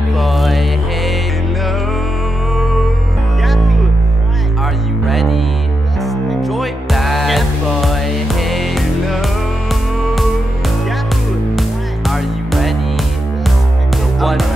Bad boy, hey, are you ready? Enjoy bad boy, hey, are you ready? One v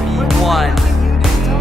one,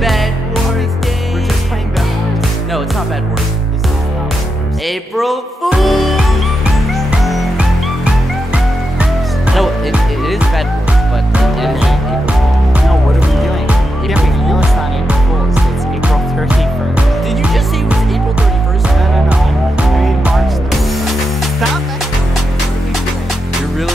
Bed Wars game. We're just playing Bad No, it's not Bed Wars. Wars. April Fool.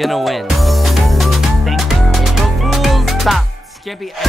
Gonna win. Thank you. April Fools, Stop. Skeppy, I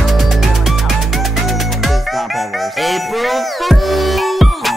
don't feel April Fool's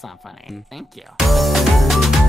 that's not funny. Mm. Thank you.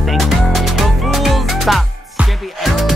Thank you. April Fools. Stop. Skeppy, I don't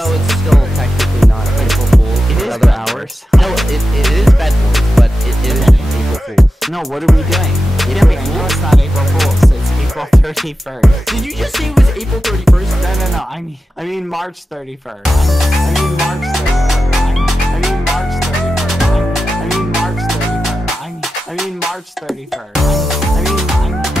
is other Bed Wars. No, it, it is Bed Wars, but it, it is April Fools. No, what are we doing? Yeah, we know it's not April Fool's. It's April 31st. Did you just say it was April 31st? No, no, no. I mean, I mean March 31st. I mean March 31st. I mean March 31st. I mean March 31st. I mean, I mean March 31st. I mean, I mean, I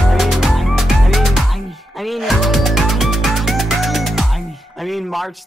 mean, I mean, I mean, I mean, I mean, I mean March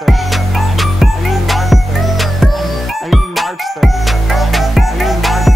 31st. I mean March 30. I mean March 30. I mean March 30.